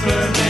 Superman.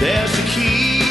There's a key,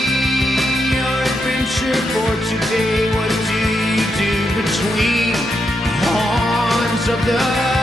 your adventure for today. What do you do between the horns of the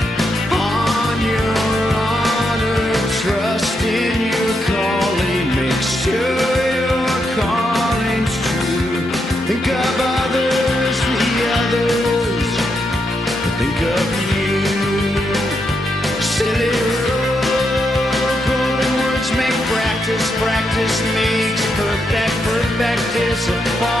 practice makes perfect, perfect is a fall.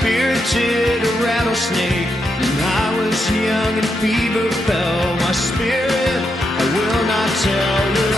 spirited a rattlesnake. And I was young and fever fell my spirit. I will not tell